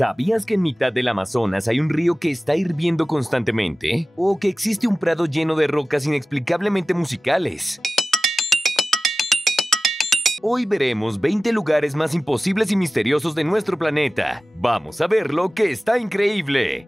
¿Sabías que en mitad del Amazonas hay un río que está hirviendo constantemente? ¿O que existe un prado lleno de rocas inexplicablemente musicales? Hoy veremos 20 lugares más imposibles y misteriosos de nuestro planeta. Vamos a verlo que está increíble.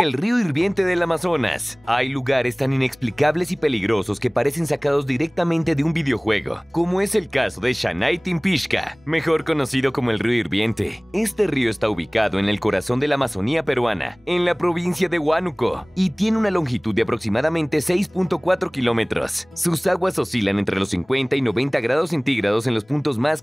El río hirviente del Amazonas. Hay lugares tan inexplicables y peligrosos que parecen sacados directamente de un videojuego, como es el caso de Shanay Timpishka, mejor conocido como el río hirviente. Este río está ubicado en el corazón de la Amazonía peruana, en la provincia de Huánuco, y tiene una longitud de aproximadamente 6.4 kilómetros. Sus aguas oscilan entre los 50 y 90 grados centígrados en los puntos más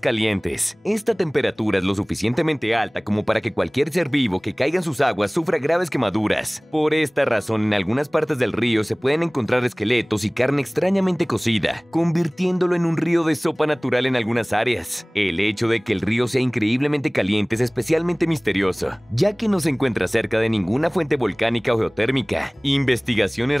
calientes. Esta temperatura es lo suficientemente alta como para que cualquier ser vivo que caiga en sus aguas sufra graves quemaduras por esta razón, en algunas partes del río se pueden encontrar esqueletos y carne extrañamente cocida, convirtiéndolo en un río de sopa natural en algunas áreas. El hecho de que el río sea increíblemente caliente es especialmente misterioso, ya que no se encuentra cerca de ninguna fuente volcánica o geotérmica. Investigaciones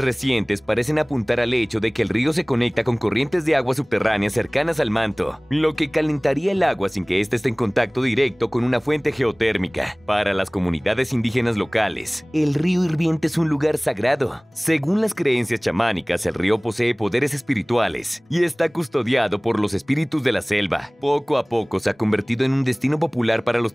recientes parecen apuntar al hecho de que el río se conecta con corrientes de agua subterráneas cercanas al manto, lo que calentaría el agua sin que éste esté en contacto directo con una fuente geotérmica. Para las comunidades indígenas locales, el río río hirviente es un lugar sagrado. Según las creencias chamánicas, el río posee poderes espirituales y está custodiado por los espíritus de la selva. Poco a poco se ha convertido en un destino popular para los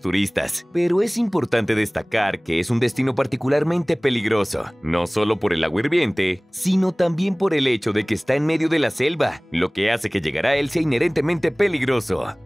turistas, pero es importante destacar que es un destino particularmente peligroso, no solo por el agua hirviente, sino también por el hecho de que está en medio de la selva, lo que hace que llegar a él sea inherentemente peligroso.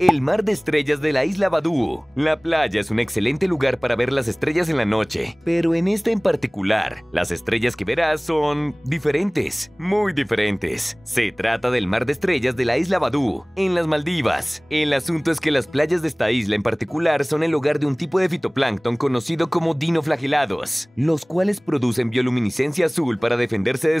El mar de estrellas de la isla Badu. La playa es un excelente lugar para ver las estrellas en la noche, pero en esta en particular, las estrellas que verás son diferentes, muy diferentes. Se trata del mar de estrellas de la isla Badu, en las Maldivas. El asunto es que las playas de esta isla en particular son el hogar de un tipo de fitoplancton conocido como dinoflagelados, los cuales producen bioluminiscencia azul para defenderse de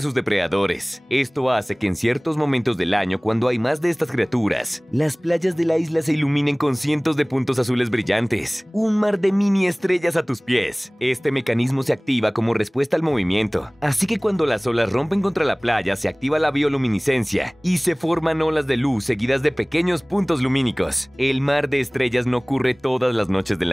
sus depredadores. Esto hace que en ciertos momentos del año, cuando hay más de estas criaturas, las playas de la isla se iluminen con cientos de puntos azules brillantes. Un mar de mini estrellas a tus pies. Este mecanismo se activa como respuesta al movimiento. Así que cuando las olas rompen contra la playa se activa la bioluminiscencia y se forman olas de luz seguidas de pequeños puntos lumínicos. El mar de estrellas no ocurre todas las noches del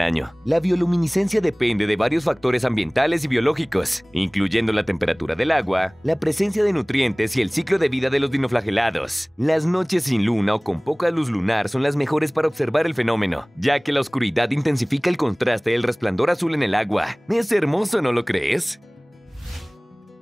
año. La bioluminiscencia depende de varios factores ambientales y biológicos, incluyendo la temperatura del agua, la presencia de nutrientes y el ciclo de vida de los dinoflagelados. Las noches sin luna o con poca luz lunar son las mejores mejores para observar el fenómeno, ya que la oscuridad intensifica el contraste del resplandor azul en el agua. ¿Es hermoso, no lo crees?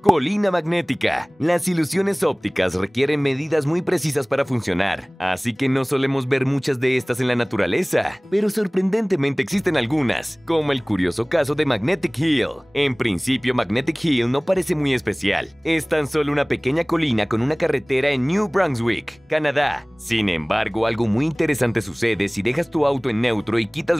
Colina magnética. Las ilusiones ópticas requieren medidas muy precisas para funcionar, así que no solemos ver muchas de estas en la naturaleza, pero sorprendentemente existen algunas, como el curioso caso de Magnetic Hill. En principio, Magnetic Hill no parece muy especial, es tan solo una pequeña colina con una carretera en New Brunswick, Canadá. Sin embargo, algo muy interesante sucede si dejas tu auto en neutro y quitas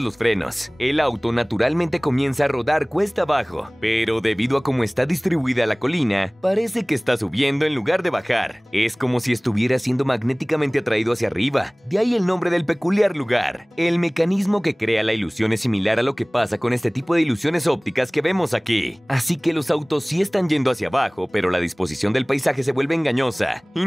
los frenos. El auto naturalmente comienza a rodar cuesta abajo, pero debido a cómo está distribuida la colina, parece que está subiendo en lugar de bajar. Es como si estuviera siendo magnéticamente atraído hacia arriba. De ahí el nombre del peculiar lugar. El mecanismo que crea la ilusión es similar a lo que pasa con este tipo de ilusiones ópticas que vemos aquí. Así que los autos sí están yendo hacia abajo, pero la disposición del paisaje se vuelve engañosa y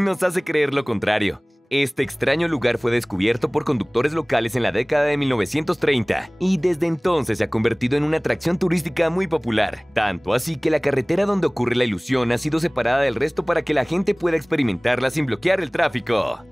nos hace creer lo contrario. Este extraño lugar fue descubierto por conductores locales en la década de 1930 y desde entonces se ha convertido en una atracción turística muy popular, tanto así que la carretera donde ocurre la ilusión ha sido separada del resto para que la gente pueda experimentarla sin bloquear el tráfico.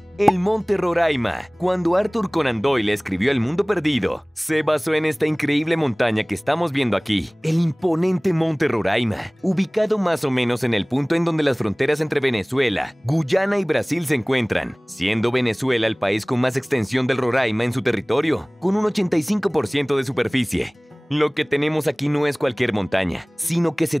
El Monte Roraima. Cuando Arthur Conan Doyle escribió El Mundo Perdido, se basó en esta increíble montaña que estamos viendo aquí, el imponente Monte Roraima, ubicado más o menos en el punto en donde las fronteras entre Venezuela, Guyana y Brasil se encuentran, siendo Venezuela el país con más extensión del Roraima en su territorio, con un 85% de superficie. Lo que tenemos aquí no es cualquier montaña, sino que se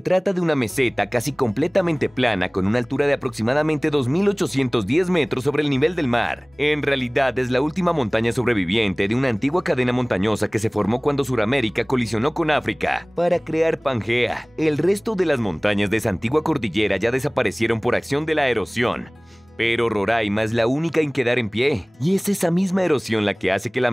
trata de una meseta casi completamente plana con una altura de aproximadamente 2.810 metros sobre el nivel del mar. En realidad es la última montaña sobreviviente de una antigua cadena montañosa que se formó cuando Sudamérica colisionó con África para crear Pangea. El resto de las montañas de esa antigua cordillera ya desaparecieron por acción de la erosión. Pero Roraima es la única en quedar en pie, y es esa misma erosión la que hace que la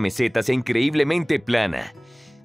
meseta sea increíblemente plana.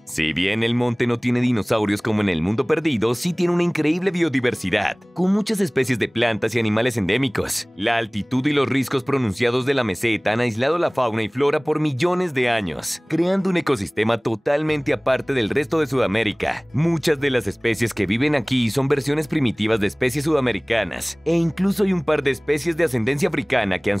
Si bien el monte no tiene dinosaurios como en el mundo perdido, sí tiene una increíble biodiversidad, con muchas especies de plantas y animales endémicos. La altitud y los riscos pronunciados de la meseta han aislado la fauna y flora por millones de años, creando un ecosistema totalmente aparte del resto de Sudamérica. Muchas de las especies que viven aquí son versiones primitivas de especies sudamericanas, e incluso hay un par de especies de ascendencia africana que han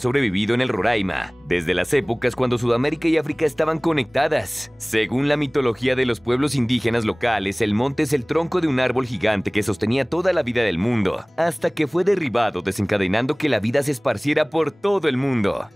sobrevivido en el Roraima, desde las épocas cuando Sudamérica y África estaban conectadas. Según la mitología de los pueblos indígenas locales, el monte es el tronco de un árbol gigante que sostenía toda la vida del mundo, hasta que fue derribado desencadenando que la vida se esparciera por todo el mundo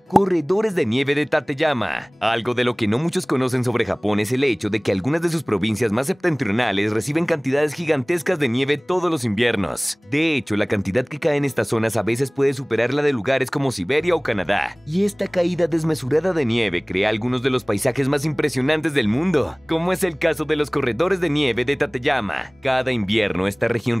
corredores de nieve de Tateyama. Algo de lo que no muchos conocen sobre Japón es el hecho de que algunas de sus provincias más septentrionales reciben cantidades gigantescas de nieve todos los inviernos. De hecho, la cantidad que cae en estas zonas a veces puede superar la de lugares como Siberia o Canadá. Y esta caída desmesurada de nieve crea algunos de los paisajes más impresionantes del mundo, como es el caso de los corredores de nieve de Tateyama. Cada invierno esta región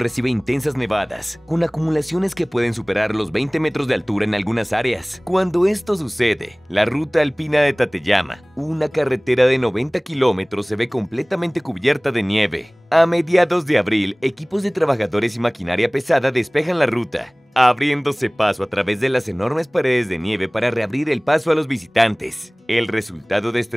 recibe intensas nevadas, con acumulaciones que pueden superar los 20 metros de altura en algunas áreas. Cuando sucede? La ruta alpina de Tateyama, una carretera de 90 kilómetros, se ve completamente cubierta de nieve. A mediados de abril, equipos de trabajadores y maquinaria pesada despejan la ruta, abriéndose paso a través de las enormes paredes de nieve para reabrir el paso a los visitantes. El resultado de este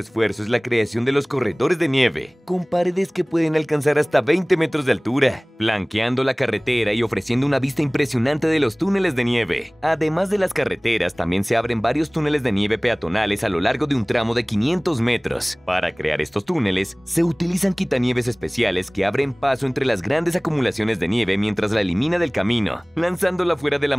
esfuerzo es la creación de los corredores de nieve, con paredes que pueden alcanzar hasta 20 metros de altura, blanqueando la carretera y ofreciendo una vista impresionante de los túneles de nieve. Además de las carreteras, también se abren varios túneles de nieve peatonales a lo largo de un tramo de 500 metros. Para crear estos túneles, se utilizan quitanieves especiales que abren paso entre las grandes acumulaciones de nieve mientras la elimina del camino, lanzándola fuera de la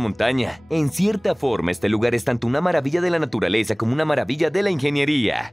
montaña. En cierta forma, este lugar es tanto una maravilla de la naturaleza como una maravilla de la ingeniería.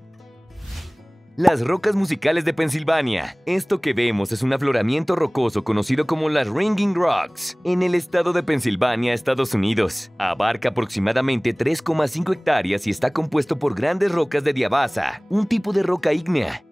Las rocas musicales de Pensilvania. Esto que vemos es un afloramiento rocoso conocido como las Ringing Rocks, en el estado de Pensilvania, Estados Unidos. Abarca aproximadamente 3,5 hectáreas y está compuesto por grandes rocas de diabasa, un tipo de roca ígnea,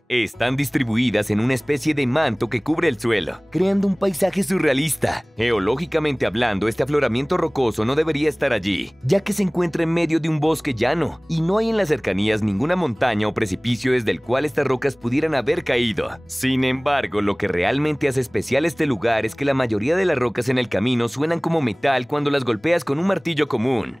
están distribuidas en una especie de manto que cubre el suelo, creando un paisaje surrealista. Geológicamente hablando, este afloramiento rocoso no debería estar allí, ya que se encuentra en medio de un bosque llano, y no hay en las cercanías ninguna montaña o precipicio desde el cual estas rocas pudieran haber caído. Sin embargo, lo que realmente hace especial este lugar es que la mayoría de las rocas en el camino suenan como metal cuando las golpeas con un martillo común,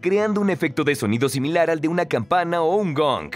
creando un efecto de sonido similar al de una campana o un gong.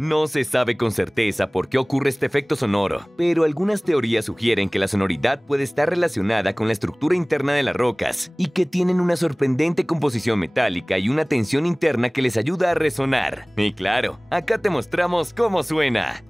No se sabe con certeza por qué ocurre este efecto sonoro, pero algunas teorías sugieren que la sonoridad puede estar relacionada con la estructura interna de las rocas y que tienen una sorprendente composición metálica y una tensión interna que les ayuda a resonar. Y claro, acá te mostramos cómo suena.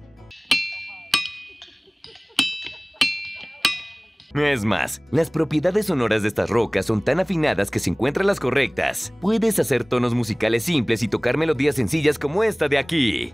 Es más, las propiedades sonoras de estas rocas son tan afinadas que se encuentran las correctas. Puedes hacer tonos musicales simples y tocar melodías sencillas como esta de aquí.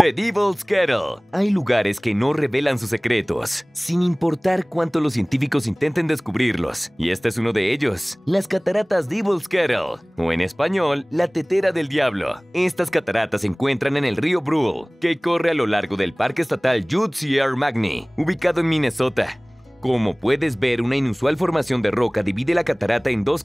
The Devil's Kettle. Hay lugares que no revelan sus secretos, sin importar cuánto los científicos intenten descubrirlos, y este es uno de ellos, las cataratas Devil's Kettle, o en español, la tetera del diablo. Estas cataratas se encuentran en el río Brule, que corre a lo largo del Parque Estatal Air Magni, ubicado en Minnesota. Como puedes ver, una inusual formación de roca divide la catarata en dos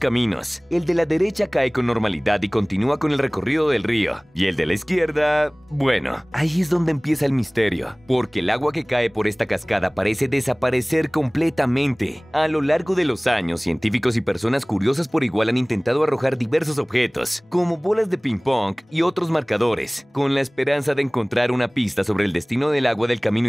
caminos. El de la derecha cae con normalidad y continúa con el recorrido del río. Y el de la izquierda... Bueno, ahí es donde empieza el misterio, porque el agua que cae por esta cascada parece desaparecer completamente. A lo largo de los años, científicos y personas curiosas por igual han intentado arrojar diversos objetos, como bolas de ping-pong y otros marcadores, con la esperanza de encontrar una pista sobre el destino del agua del camino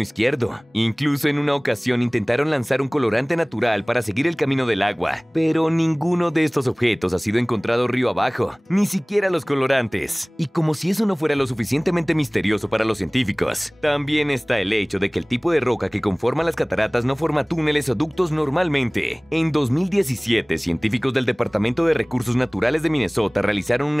izquierdo. Incluso en una ocasión intentaron lanzar un colorante natural para seguir el camino del agua, pero ninguno de estos objetos ha sido encontrado río abajo, ni siquiera los colorantes. Y como si eso no fuera lo suficientemente misterioso para los científicos, también está el hecho de que el tipo de roca que conforma las cataratas no forma túneles o ductos normalmente. En 2017, científicos del Departamento de Recursos Naturales de Minnesota realizaron un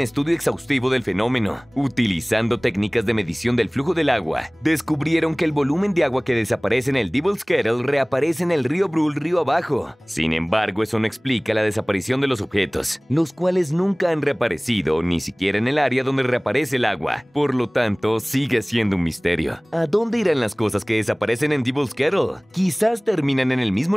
estudio exhaustivo del fenómeno. Utilizando técnicas de medición del flujo del agua, descubrieron que el volumen de agua que desaparece en el Devil's Kettle reaparece en el río Brul río abajo. Sin embargo, eso no explica la desaparición de los objetos, los cuales nunca han reaparecido ni siquiera en el área donde reaparece el agua. Por lo tanto, sigue siendo un misterio. ¿A dónde irán las cosas que desaparecen en Devil's Kettle? Quizás terminan en el mismo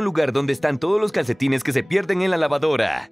lugar donde están todos los calcetines que se pierden en la lavadora.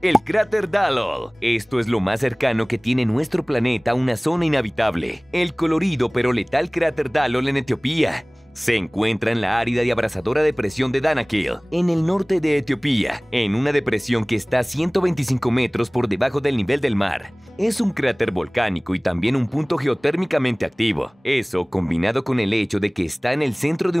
El cráter Dallol. Esto es lo más cercano que tiene nuestro planeta a una zona inhabitable. El colorido pero letal cráter Dallol en Etiopía. Se encuentra en la árida y abrasadora depresión de Danakil, en el norte de Etiopía, en una depresión que está a 125 metros por debajo del nivel del mar. Es un cráter volcánico y también un punto geotérmicamente activo. Eso, combinado con el hecho de que está en el centro de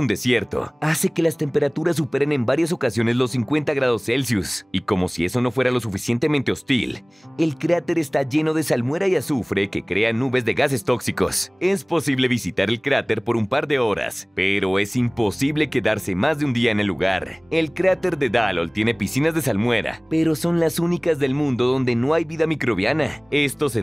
un desierto, hace que las temperaturas superen en varias ocasiones los 50 grados Celsius. Y como si eso no fuera lo suficientemente hostil, el cráter está lleno de salmuera y azufre que crean nubes de gases tóxicos. Es posible visitar el cráter por un par de horas, pero es imposible quedarse más de un día en el lugar. El cráter de Dallol tiene piscinas de salmuera, pero son las únicas del mundo donde no hay vida microbiana. Esto se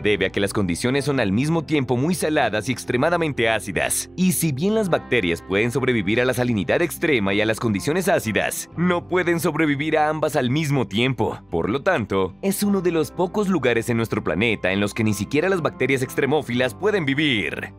debe a que las condiciones son al mismo tiempo muy saladas y extremadamente ácidas. Y si bien las bacterias pueden sobrevivir a la salinidad extrema y a las condiciones ácidas, no pueden sobrevivir a ambas al mismo tiempo. Por lo tanto, es uno de los pocos lugares en nuestro planeta en los que ni siquiera las bacterias extremófilas pueden vivir.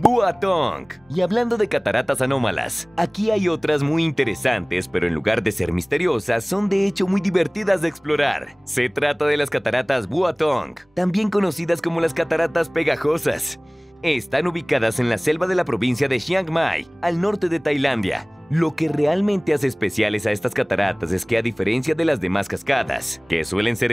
Buatong. Y hablando de cataratas anómalas, aquí hay otras muy interesantes, pero en lugar de ser misteriosas, son de hecho muy divertidas de explorar. Se trata de las cataratas Buatong, también conocidas como las cataratas pegajosas. Están ubicadas en la selva de la provincia de Chiang Mai, al norte de Tailandia, lo que realmente hace especiales a estas cataratas es que a diferencia de las demás cascadas, que suelen ser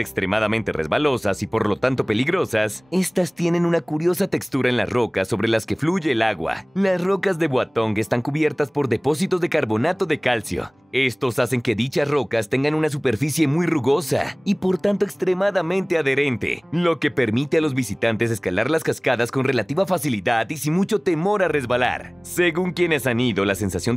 extremadamente resbalosas y por lo tanto peligrosas, estas tienen una curiosa textura en las rocas sobre las que fluye el agua. Las rocas de Boatong están cubiertas por depósitos de carbonato de calcio. Estos hacen que dichas rocas tengan una superficie muy rugosa y por tanto extremadamente adherente, lo que permite a los visitantes escalar las cascadas con relativa facilidad y sin mucho temor a resbalar. Según quienes han ido, la sensación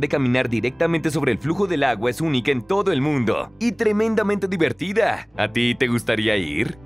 de caminar directamente sobre el flujo del agua es única en todo el mundo y tremendamente divertida. ¿A ti te gustaría ir?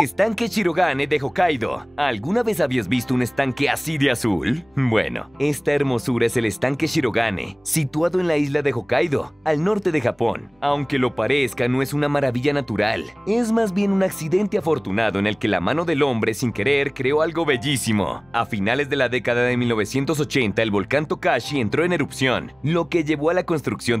Estanque Shirogane de Hokkaido. ¿Alguna vez habías visto un estanque así de azul? Bueno, esta hermosura es el estanque Shirogane, situado en la isla de Hokkaido, al norte de Japón. Aunque lo parezca, no es una maravilla natural. Es más bien un accidente afortunado en el que la mano del hombre sin querer creó algo bellísimo. A finales de la década de 1980, el volcán Tokashi entró en erupción, lo que llevó a la construcción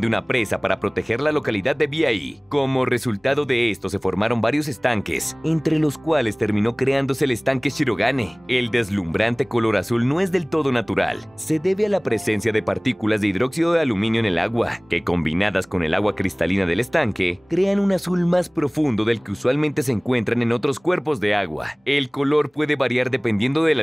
de una presa para proteger la localidad de Biai. Como resultado de esto se formaron varios estanques, entre los cuales terminó creándose el estanque Shirogane. El deslumbrante color azul no es del todo natural, se debe a la presencia de partículas de hidróxido de aluminio en el agua, que combinadas con el agua cristalina del estanque, crean un azul más profundo del que usualmente se encuentran en otros cuerpos de agua. El color puede variar dependiendo de la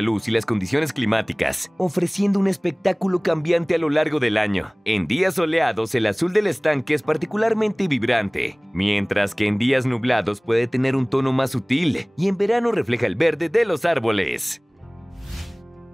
luz y las condiciones climáticas, ofreciendo un espectáculo cambiante a lo largo del año. En días soleados, el azul del estanque es particularmente vibrante, mientras que en días nublados puede tener un tono más sutil y en verano refleja el verde de los árboles.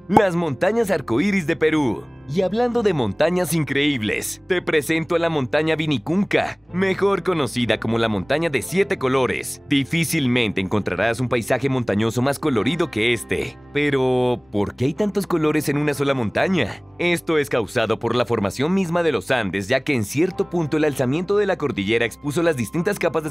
Las montañas arcoíris de Perú. Y hablando de montañas increíbles, te presento a la montaña Vinicunca, mejor conocida como la montaña de siete colores. Difícilmente encontrarás un paisaje montañoso más colorido que este. Pero, ¿por qué hay tantos colores en una sola montaña? Esto es causado por la formación misma de los Andes, ya que en cierto punto el alzamiento de la cordillera expuso las distintas capas de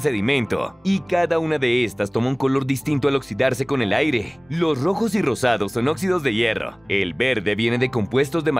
sedimento, y cada una de estas toma un color distinto al oxidarse con el aire. Los rojos y rosados son óxidos de hierro, el verde viene de compuestos de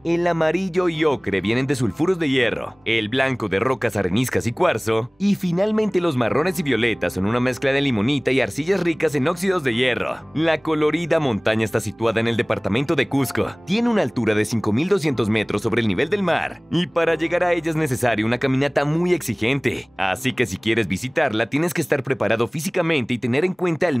el amarillo y ocre vienen de sulfuros de hierro, el blanco de rocas areniscas y cuarzo, y finalmente los marrones y violetas son una mezcla de limonita y arcillas ricas en óxidos de hierro. La colorida montaña está situada en el departamento de Cusco. Tiene una altura de 5.200 metros sobre el nivel del mar, y para llegar a ella es necesaria una caminata muy exigente. Así que si quieres visitarla tienes que estar preparado físicamente y tener en cuenta el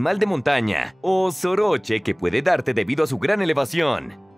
mal de montaña, o soroche que puede darte debido a su gran elevación.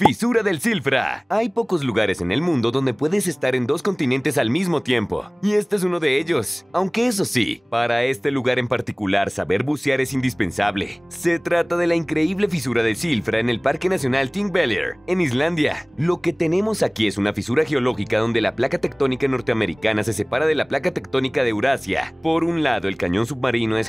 Fisura del Silfra. Hay pocos lugares en el mundo donde puedes estar en dos continentes al mismo tiempo, y este es uno de ellos. Aunque eso sí, para este lugar en particular saber bucear es indispensable. Se trata de la increíble fisura del Silfra en el Parque Nacional Thingvellir, en Islandia. Lo que tenemos aquí es una fisura geológica donde la placa tectónica norteamericana se separa de la placa tectónica de Eurasia. Por un lado, el cañón submarino es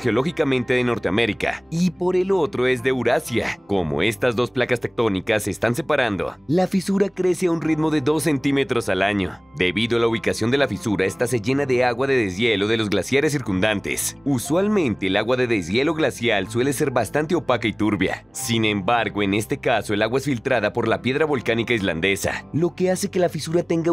geológicamente de Norteamérica, y por el otro es de Eurasia. Como estas dos placas tectónicas están separadas La fisura crece a un ritmo de 2 centímetros al año. Debido a la ubicación de la fisura, esta se llena de agua de deshielo de los glaciares circundantes. Usualmente el agua de deshielo glacial suele ser bastante opaca y turbia. Sin embargo, en este caso el agua es filtrada por la piedra volcánica islandesa, lo que hace que la fisura tenga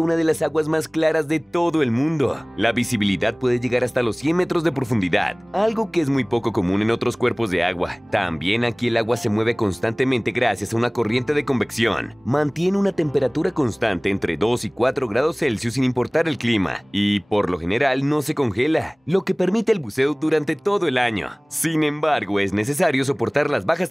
una de las aguas más claras de todo el mundo. La visibilidad puede llegar hasta los 100 metros de profundidad, algo que es muy poco común en otros cuerpos de agua. También aquí el agua se mueve constantemente gracias a una corriente de convección. Mantiene una temperatura constante entre 2 y 4 grados Celsius sin importar el clima, y por lo general no se congela, lo que permite el buceo durante todo el año. Sin embargo, es necesario soportar las bajas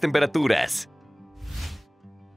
temperaturas.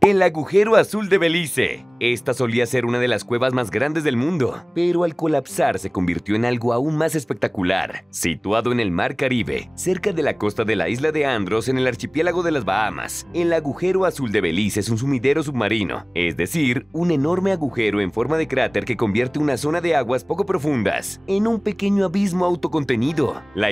El agujero azul de Belice. Esta solía ser una de las cuevas más grandes del mundo, pero al colapsar se convirtió en algo aún más espectacular. Situado en el Mar Caribe, cerca de la costa de la isla de Andros en el archipiélago de las Bahamas, el agujero azul de Belice es un sumidero submarino, es decir, un enorme agujero en forma de cráter que convierte una zona de aguas poco profundas en un pequeño abismo autocontenido. La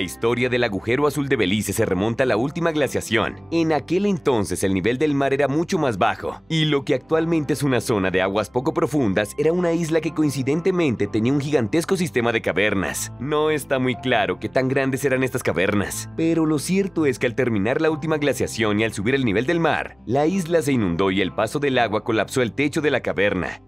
historia del agujero azul de Belice se remonta a la última glaciación. En aquel entonces el nivel del mar era mucho más bajo y lo que actualmente es una zona de aguas poco profundas era una isla que coincidentemente tenía un gigantesco sistema de cavernas. No está muy claro qué tan grandes eran estas cavernas, pero lo cierto es que al terminar la última glaciación y al subir el nivel del mar, la isla se inundó y el paso del agua colapsó el techo de la caverna,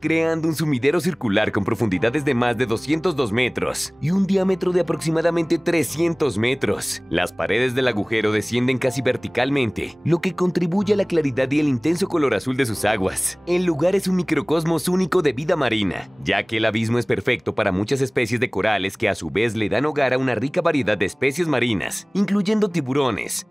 creando un sumidero circular con profundidades de más de 202 metros y un diámetro de aproximadamente 300 metros. Las paredes del agujero descienden casi verticalmente, lo que contribuye a la claridad y el intenso color azul de sus aguas. El lugar es un microcosmos único de vida marina, ya que el abismo es perfecto para muchas especies de corales que a su vez le dan hogar a una rica variedad de especies marinas, incluyendo tiburones,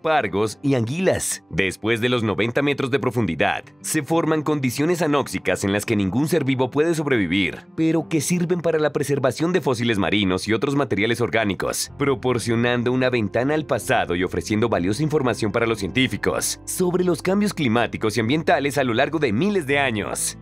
pargos y anguilas. Después de los 90 metros de profundidad, se forman condiciones anóxicas en las que ningún ser vivo puede sobrevivir, pero que sirven para la preservación de fósiles marinos y otros materiales orgánicos, proporcionando una ventana al pasado y ofreciendo valiosa información para los científicos sobre los cambios climáticos y ambientales a lo largo de miles de años.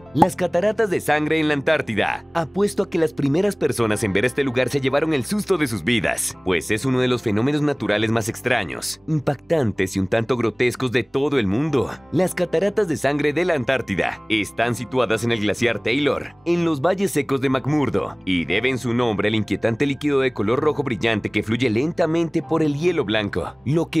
Las cataratas de sangre en la Antártida. Apuesto a que las primeras personas en ver este lugar se llevaron el susto de sus vidas, pues es uno de los fenómenos naturales más extraños, impactantes y un tanto grotescos de todo el mundo. Las cataratas de sangre de la Antártida están situadas en el glaciar Taylor, en los valles secos de McMurdo, y deben su nombre al inquietante líquido de color rojo brillante que fluye lentamente por el hielo blanco. Lo que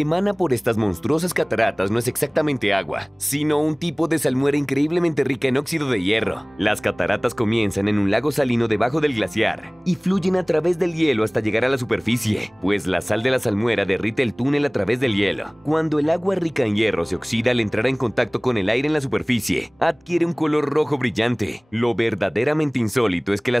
emana por estas monstruosas cataratas no es exactamente agua, sino un tipo de salmuera increíblemente rica en óxido de hierro. Las cataratas comienzan en un lago salino debajo del glaciar y fluyen a través del hielo hasta llegar a la superficie, pues la sal de la salmuera derrite el túnel a través del hielo. Cuando el agua rica en hierro se oxida al entrar en contacto con el aire en la superficie, adquiere un color rojo brillante. Lo verdaderamente insólito es que la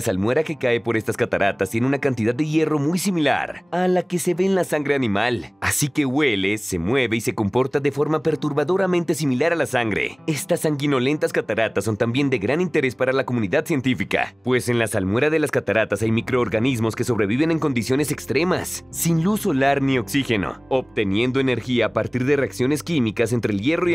salmuera que cae por estas cataratas tiene una cantidad de hierro muy similar a la que se ve en la sangre animal, así que huele, se mueve y se comporta de forma perturbadoramente similar a la sangre. Estas sanguinolentas cataratas son también de gran interés para la comunidad científica, pues en la salmuera de las cataratas hay microorganismos que sobreviven en condiciones extremas, sin luz solar ni oxígeno, obteniendo energía a partir de reacciones químicas entre el hierro y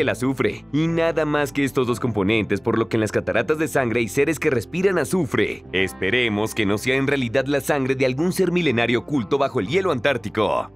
el azufre, y nada más que estos dos componentes, por lo que en las cataratas de sangre hay seres que respiran azufre. Esperemos que no sea en realidad la sangre de algún ser milenario oculto bajo el hielo antártico.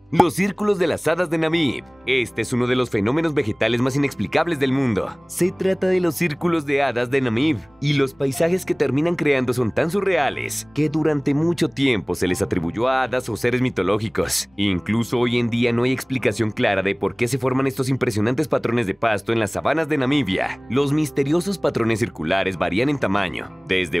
Los círculos de las hadas de Namib. Este es uno de los fenómenos vegetales más inexplicables del mundo. Se trata de los círculos de hadas de Namib, y los paisajes que terminan creando son tan surreales que durante mucho tiempo se les atribuyó a hadas o seres mitológicos. Incluso hoy en día no hay explicación clara de por qué se forman estos impresionantes patrones de pasto en las sabanas de Namibia. Los misteriosos patrones circulares varían en tamaño, desde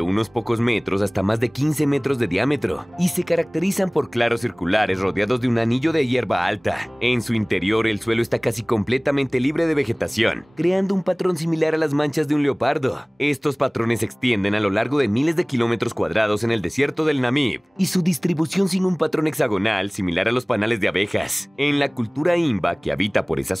unos pocos metros hasta más de 15 metros de diámetro, y se caracterizan por claros circulares rodeados de un anillo de hierba alta. En su interior el suelo está casi completamente libre de vegetación, creando un patrón similar a las manchas de un leopardo. Estos patrones se extienden a lo largo de miles de kilómetros cuadrados en el desierto del Namib, y su distribución sin un patrón hexagonal similar a los panales de abejas. En la cultura imba que habita por esas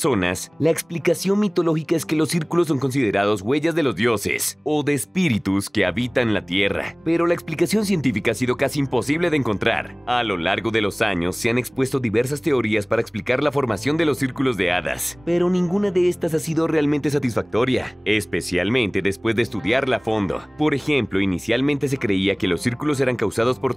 zonas, la explicación mitológica es que los círculos son considerados huellas de los dioses o de espíritus que habitan la tierra, pero la explicación científica ha sido casi imposible de encontrar. A lo largo de los años se han expuesto diversos diversas teorías para explicar la formación de los círculos de hadas, pero ninguna de estas ha sido realmente satisfactoria, especialmente después de estudiarla a fondo. Por ejemplo, inicialmente se creía que los círculos eran causados por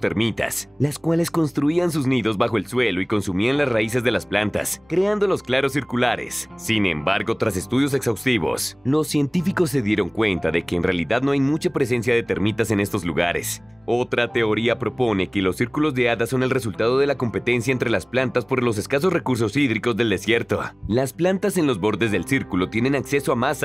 termitas, las cuales construían sus nidos bajo el suelo y consumían las raíces de las plantas, creando los claros circulares. Sin embargo, tras estudios exhaustivos, los científicos se dieron cuenta de que en realidad no hay mucha presencia de termitas en estos lugares. Otra teoría propone que los círculos de hadas son el resultado de la competencia entre las plantas por los escasos recursos hídricos del desierto. Las plantas en los bordes del círculo tienen acceso a más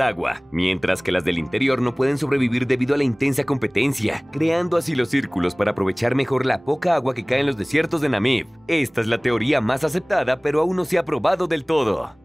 agua, mientras que las del interior no pueden sobrevivir debido a la intensa competencia, creando así los círculos para aprovechar mejor la poca agua que cae en los desiertos de Namib. Esta es la teoría más aceptada, pero aún no se ha probado del todo.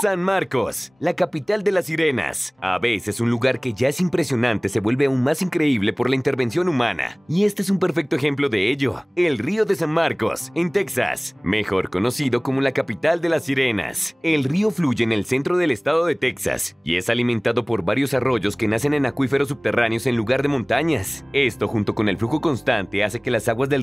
San Marcos, la capital de las sirenas. A veces un lugar que ya es impresionante se vuelve aún más increíble por la intervención humana. Y este es un perfecto ejemplo de ello. El río de San Marcos, en Texas, mejor conocido como la capital de las sirenas. El río fluye en el centro del estado de Texas y es alimentado por varios arroyos que nacen en acuíferos subterráneos en lugar de montañas. Esto junto con el flujo constante hace que las aguas del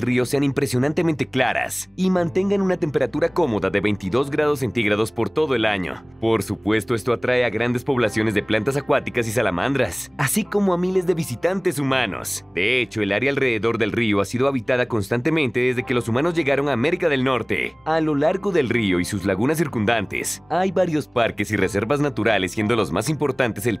río sean impresionantemente claras y mantengan una temperatura cómoda de 22 grados centígrados por todo el año. Por supuesto, esto atrae a grandes poblaciones de plantas acuáticas y salamandras, así como a miles de visitantes humanos. De hecho, el área alrededor del río ha sido habitada constantemente desde que los humanos llegaron a América del Norte. A lo largo del río y sus lagunas circundantes, hay varios parques y reservas naturales, siendo los más importantes el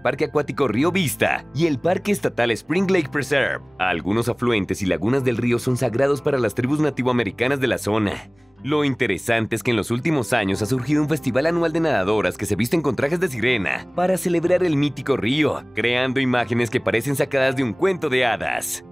Parque Acuático Río Vista y el Parque Estatal Spring Lake Preserve. Algunos afluentes y lagunas del río son sagrados para las tribus nativoamericanas de la zona. Lo interesante es que en los últimos años ha surgido un festival anual de nadadoras que se visten con trajes de sirena para celebrar el mítico río, creando imágenes que parecen sacadas de un cuento de hadas.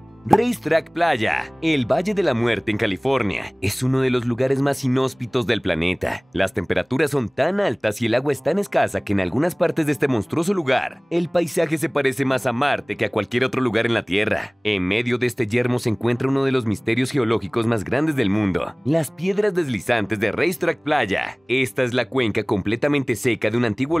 Racetrack Playa, el Valle de la Muerte en California, es uno de los lugares más inhóspitos del planeta. Las temperaturas son tan altas y el agua es tan escasa que en algunas partes de este monstruoso lugar, el paisaje se parece más a Marte que a cualquier otro lugar en la Tierra. En medio de este yermo se encuentra uno de los misterios geológicos más grandes del mundo, las piedras deslizantes de Racetrack Playa. Esta es la cuenca completamente seca de un antiguo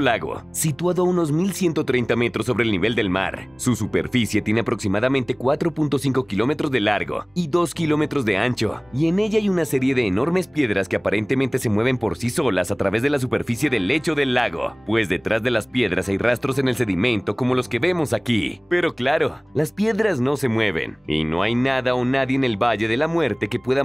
lago, situado a unos 1130 metros sobre el nivel del mar. Su superficie tiene aproximadamente 4.5 kilómetros de largo y 2 kilómetros de ancho, y en ella hay una serie de enormes piedras que aparentemente se mueven por sí solas a través de la superficie del lecho del lago, pues detrás de las piedras hay rastros en el sedimento como los que vemos aquí. Pero claro, las piedras no se mueven, y no hay nada o nadie en el Valle de la Muerte que pueda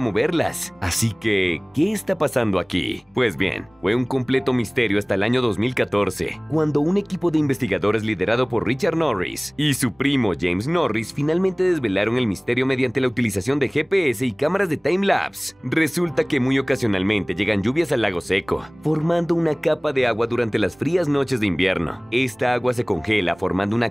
moverlas. Así que, ¿qué está pasando aquí? Pues bien, fue un completo misterio hasta el año 2014, cuando un equipo de investigadores liderado por Richard Norris y su primo James Norris finalmente desvelaron el misterio mediante la utilización de GPS y cámaras de time-lapse. Resulta que muy ocasionalmente llegan lluvias al lago seco, formando una capa de agua durante las frías noches de invierno. Esta agua se congela formando una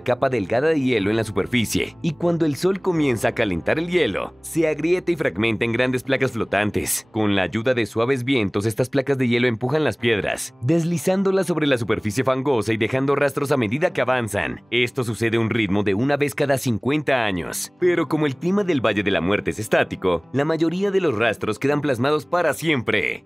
capa delgada de hielo en la superficie, y cuando el sol comienza a calentar el hielo, se agrieta y fragmenta en grandes placas flotantes. Con la ayuda de suaves vientos, estas placas de hielo empujan las piedras, deslizándolas sobre la superficie fangosa y dejando rastros a medida que avanzan. Esto sucede a un ritmo de una vez cada 50 años, pero como el clima del Valle de la Muerte es estático, la mayoría de los rastros quedan plasmados para siempre.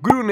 Gruner.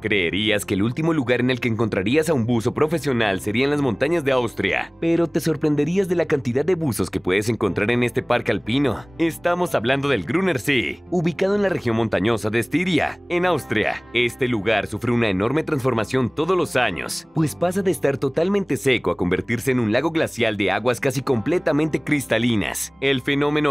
Creerías que el último lugar en el que encontrarías a un buzo profesional sería en las montañas de Austria, pero te sorprenderías de la cantidad de buzos que puedes encontrar en este parque alpino. Estamos hablando del Gruner Sea, ubicado en la región montañosa de Estiria, en Austria. Este lugar sufre una enorme transformación todos los años, pues pasa de estar totalmente seco a convertirse en un lago glacial de aguas casi completamente cristalinas. El fenómeno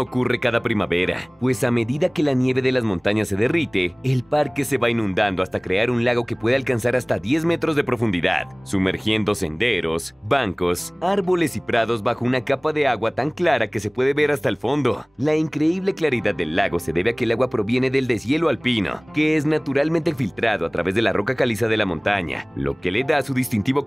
ocurre cada primavera, pues a medida que la nieve de las montañas se derrite, el parque se va inundando hasta crear un lago que puede alcanzar hasta 10 metros de profundidad, sumergiendo senderos, bancos, árboles y prados bajo una capa de agua tan clara que se puede ver hasta el fondo. La increíble claridad del lago se debe a que el agua proviene del deshielo alpino, que es naturalmente filtrado a través de la roca caliza de la montaña, lo que le da su distintivo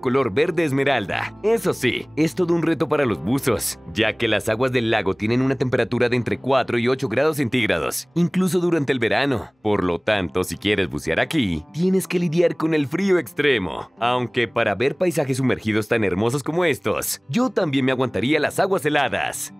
color verde esmeralda. Eso sí, es todo un reto para los buzos, ya que las aguas del lago tienen una temperatura de entre 4 y 8 grados centígrados, incluso durante el verano. Por lo tanto, si quieres bucear aquí, tienes que lidiar con el frío extremo. Aunque para ver paisajes sumergidos tan hermosos como estos, yo también me aguantaría las aguas heladas.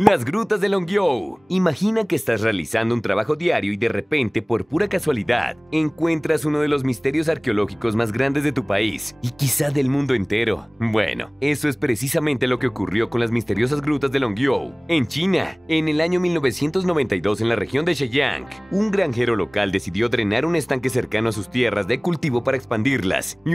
Las grutas de Longyou. Imagina que estás realizando un trabajo diario y de repente, por pura casualidad, encuentras uno de los misterios arqueológicos más grandes de tu país y quizá del mundo entero. Bueno, eso es precisamente lo que ocurrió con las misteriosas grutas de Longyou, en China. En el año 1992, en la región de Zhejiang, un granjero local decidió drenar un estanque cercano a sus tierras de cultivo para expandirlas y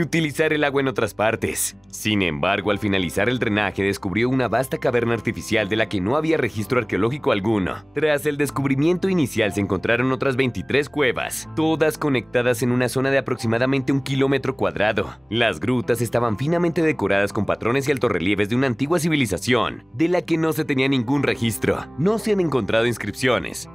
utilizar el agua en otras partes. Sin embargo, al finalizar el drenaje, descubrió una vasta caverna artificial de la que no había registro arqueológico alguno. Tras el descubrimiento inicial se encontraron otras 23 cuevas, todas conectadas en una zona de aproximadamente un kilómetro cuadrado. Las grutas estaban finamente decoradas con patrones y altorrelieves de una antigua civilización, de la que no se tenía ningún registro. No se han encontrado inscripciones,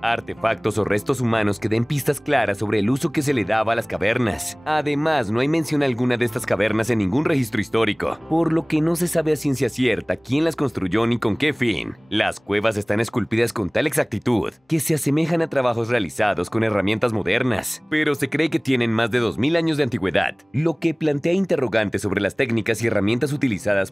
artefactos o restos humanos que den pistas claras sobre el uso que se le daba a las cavernas. Además, no hay mención alguna de estas cavernas en ningún registro histórico, por lo que no se sabe a ciencia cierta quién las construyó ni con qué fin. Las cuevas están esculpidas con tal exactitud que se asemejan a trabajos realizados con herramientas modernas, pero se cree que tienen más de 2000 años de antigüedad, lo que plantea interrogantes sobre las técnicas y herramientas utilizadas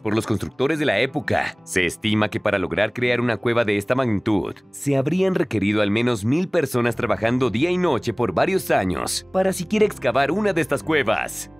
por los constructores de la época. Se estima que para lograr crear una cueva de esta magnitud, se habrían requerido al menos mil personas trabajando día y noche por varios años para siquiera excavar una de estas cuevas.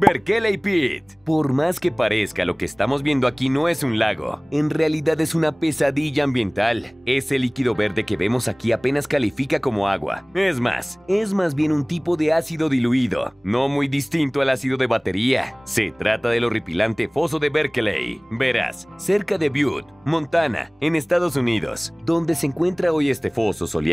Berkeley Pit. Por más que parezca, lo que estamos viendo aquí no es un lago. En realidad es una pesadilla ambiental. Ese líquido verde que vemos aquí apenas califica como agua. Es más, es más bien un tipo de ácido diluido, no muy distinto al ácido de batería. Se trata del horripilante foso de Berkeley. Verás, cerca de Butte, Montana, en Estados Unidos, donde se encuentra hoy este foso, solía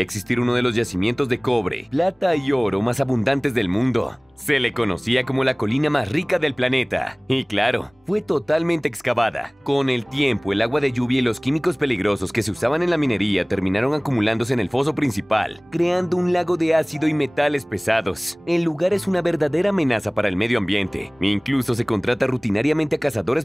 existir uno de los yacimientos de cobre, plata y oro más abundantes del mundo. Se le conocía como la colina más rica del planeta. Y claro, fue totalmente excavada. Con el tiempo, el agua de lluvia y los químicos peligrosos que se usaban en la minería terminaron acumulándose en el foso principal, creando un lago de ácido y metales pesados. El lugar es una verdadera amenaza para el medio ambiente. Incluso se contrata rutinariamente a cazadores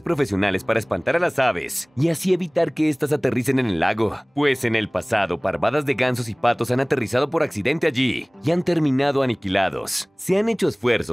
profesionales para espantar a las aves y así evitar que éstas aterricen en el lago. Pues en el pasado, parvadas de gansos y patos han aterrizado por accidente allí y han terminado aniquilados. Se han hecho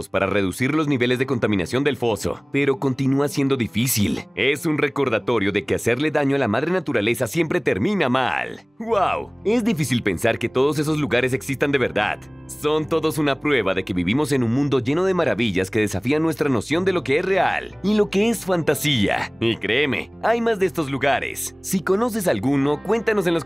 para reducir los niveles de contaminación del foso, pero continúa siendo difícil. Es un recordatorio de que hacerle daño a la madre naturaleza siempre termina mal. ¡Wow! Es difícil pensar que todos esos lugares existan de verdad. Son todos una prueba de que vivimos en un mundo lleno de maravillas que desafían nuestra noción de lo que es real y lo que es fantasía. Y créeme, hay más de estos lugares. Si conoces alguno, cuéntanos en los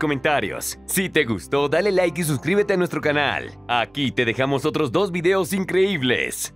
comentarios. Si te gustó, dale like y suscríbete a nuestro canal. Aquí te dejamos otros dos videos increíbles. mujeres.